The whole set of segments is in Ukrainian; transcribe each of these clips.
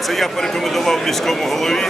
це я порекомендував міському голові,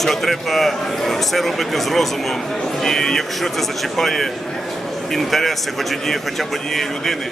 що треба все робити з розумом. І якщо це зачіпає інтереси хоч однієї, хоча б однієї людини,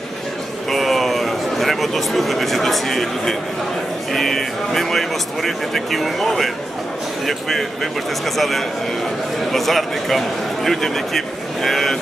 то треба дослухатися до цієї людини. Ми маємо створити такі умови, як ви, вибачте, сказали е, базарникам, людям, які е,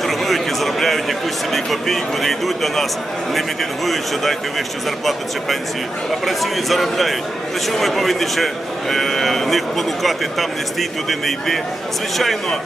торгують і заробляють якусь собі копійку, не йдуть до нас, не мітингують, що дайте вищу зарплату чи пенсію, а працюють, заробляють. То чому ми повинні ще е, них понукати там, не стій, туди не йди? Звичайно,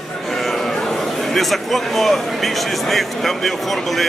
незаконно більшість з них там не оформили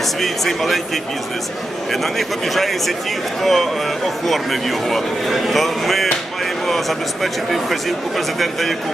е, свій цей маленький бізнес. Е, На них обіжаються ті, хто е, оформив його. То ми маємо забезпечити вказівку президента, яку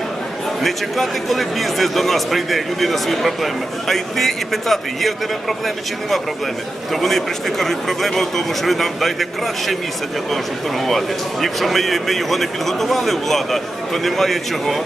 не чекати, коли бізнес до нас прийде, людина свої проблеми, а йти і питати, є в тебе проблеми чи нема проблеми. То вони прийшли, кажуть, проблема в тому, що ви нам дайте краще місце для того, щоб торгувати. Якщо ми, ми його не підготували, влада, то немає чого.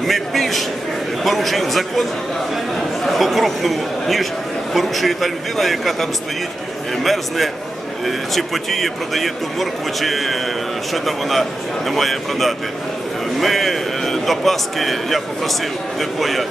Ми більш порушуємо закон по-крупному, ніж порушує та людина, яка там стоїть, е, мерзне, е, чи потіє, продає ту моркву, чи е, що там вона не має продати. Ми до Пасхи, я попросив Декоя,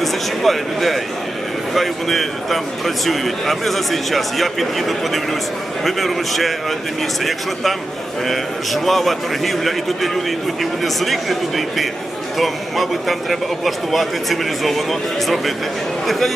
не зачіпай людей. Хай вони там працюють, а ми за цей час я під'їду, подивлюсь, виберу ще одне місце. Якщо там жвава торгівля і туди люди йдуть, і вони звикли туди йти, то, мабуть, там треба облаштувати цивілізовано, зробити. Нехай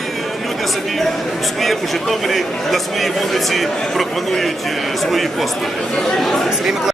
люди собі в своєму Житомирі на своїй вулиці пропонують е, свої послуги.